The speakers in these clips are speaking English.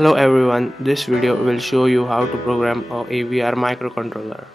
Hello everyone, this video will show you how to program a AVR microcontroller.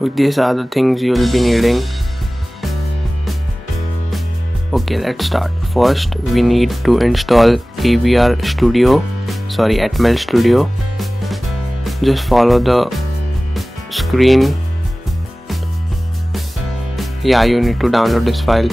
These are the things you will be needing. Okay, let's start. First, we need to install AVR Studio, sorry, Atmel Studio. Just follow the screen. Yeah, you need to download this file.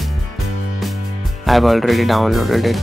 I've already downloaded it.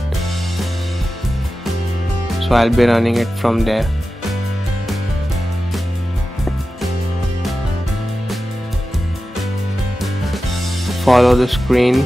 So I'll be running it from there. Follow the screen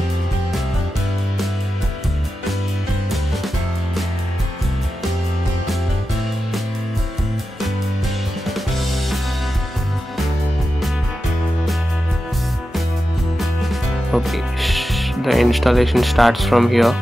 the installation starts from here.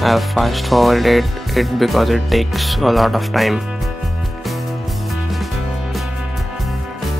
I have fast forwarded it because it takes a lot of time.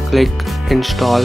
Click install.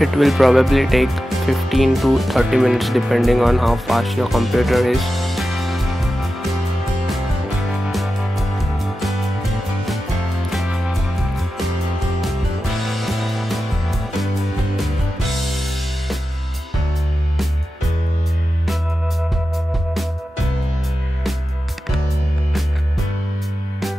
It will probably take 15 to 30 minutes depending on how fast your computer is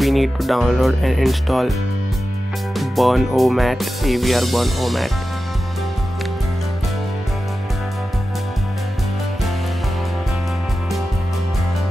we need to download and install burn-o-mat avr burn-o-mat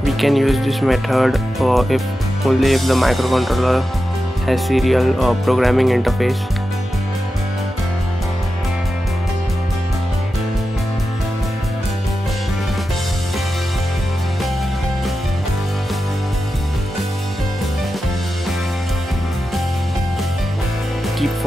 we can use this method uh, if only if the microcontroller has serial uh, programming interface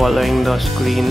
following the screen.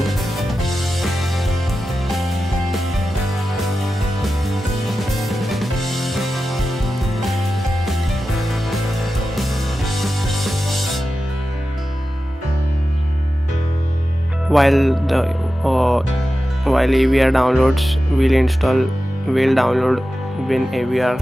While the uh, while AVR downloads we'll install we'll download WinAVR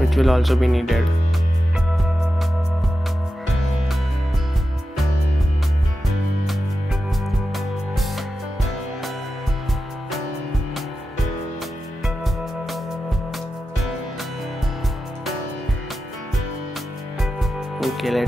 which will also be needed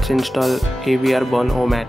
let's install avr burn-o-mat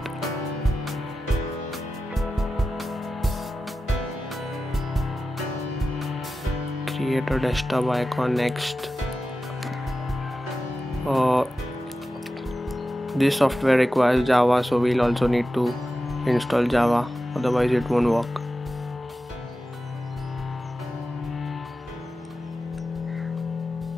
create a desktop icon next. Uh, this software requires java so we'll also need to install java otherwise it won't work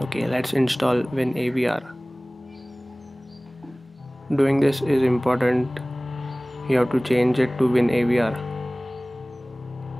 okay let's install WinAVR doing this is important. You have to change it to WinAVR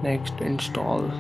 next install.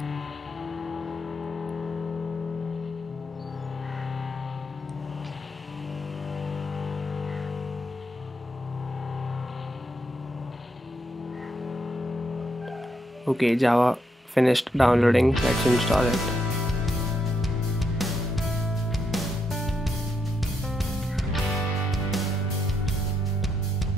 Okay java finished downloading. Let's install it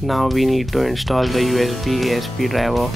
now we need to install the USB ASP driver.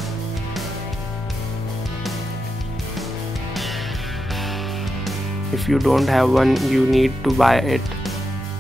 If you don't have one you need to buy it.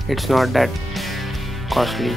It's not that costly.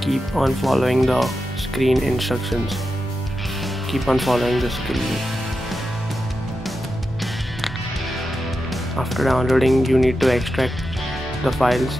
Keep on following the screen instructions. Keep on following the screen after downloading you need to extract the files.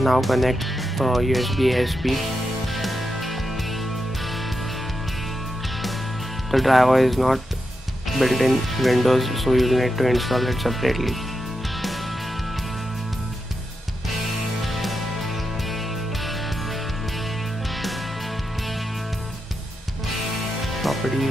Now connect uh, USB SP the driver is not built in Windows so you need to install it separately.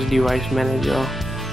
Device manager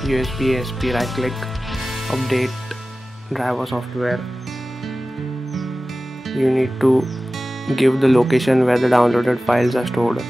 USB ASP right click update driver software. You need to give the location where the downloaded files are stored.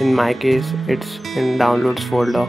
In my case it's in downloads folder.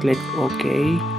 Click ok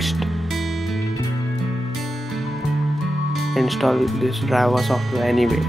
next. Install this driver software anyway.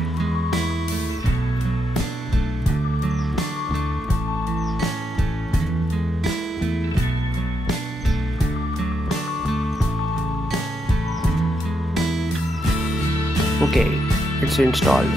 Okay it's installed.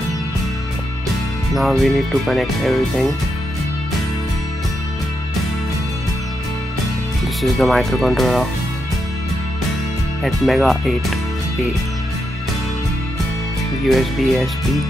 Now we need to connect everything. This is the microcontroller Atmega 8A USB SP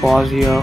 pause here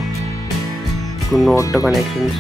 to note the connections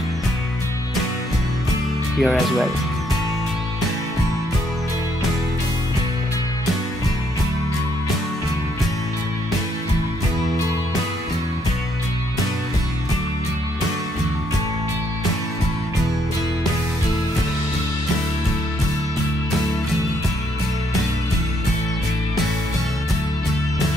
here as well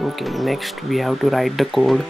okay next we have to write the code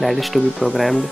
that is to be programmed.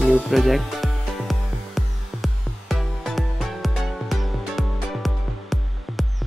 New project.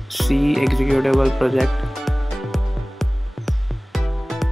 C executable project.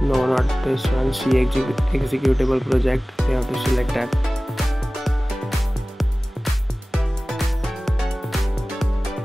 No not this one. C executable project. We have to select that.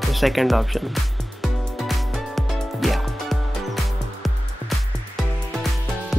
The second option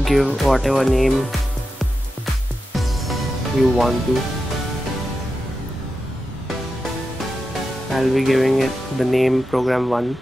give whatever name you want to. I'll be giving it the name program 1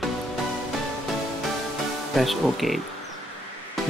press ok.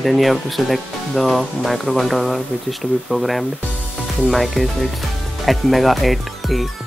Then you have to select the microcontroller which is to be programmed. In my case it's Atmega 8A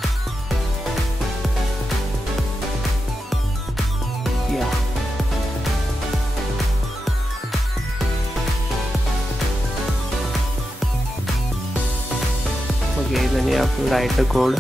okay then you have to write the code.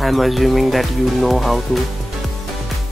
I'm assuming that you know how to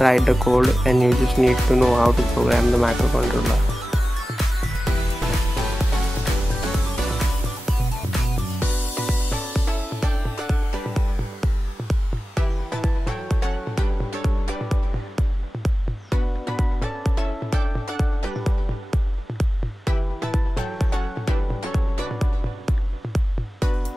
write the code and you just need to know how to program the microcontroller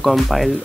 compile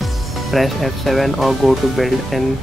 press F7 or go to build and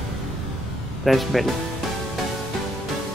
press build.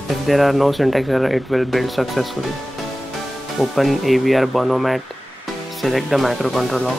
If there are no syntax error it will build successfully. Open AVR Burn-O-Mat. Select the microcontroller.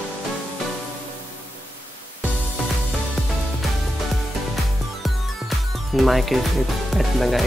In my case it's Atmega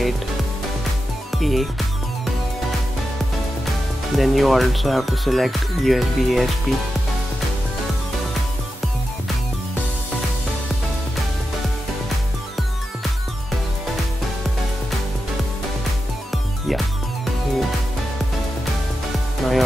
8A then you also have to select USB ASP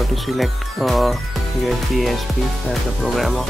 have to select uh, USB ASP as the programmer.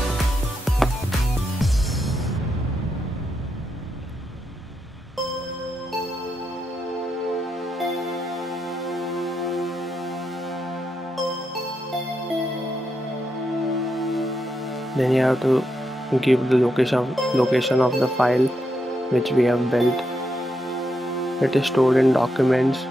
Then you have to give the location location of the file which we have built. It is stored in documents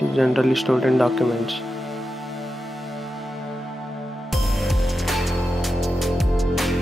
it is generally stored in documents.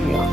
Yeah.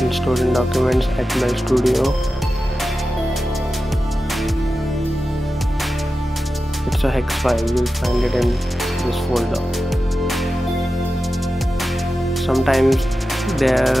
It's stored in documents at my studio. It's a hex file. You'll find it in this folder. Sometimes there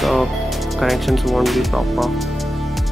the connections won't be proper.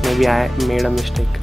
Maybe I made a mistake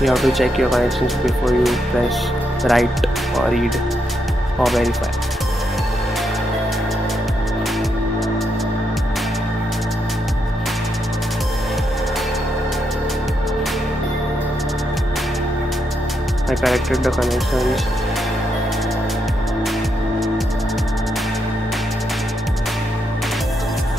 you have to check your connections before you press write or read or verify. I corrected the connections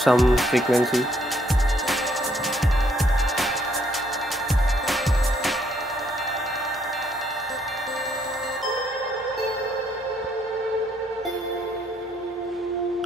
some frequency.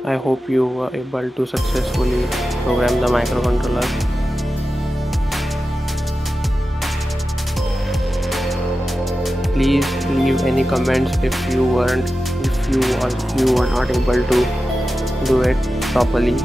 I hope you were able to successfully program the microcontroller. Please leave any comments if you weren't if you or you were not able to do it properly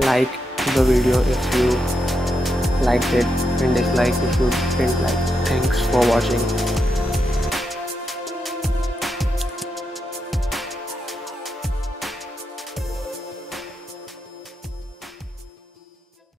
like the video if you liked it and dislike if you didn't like thanks for watching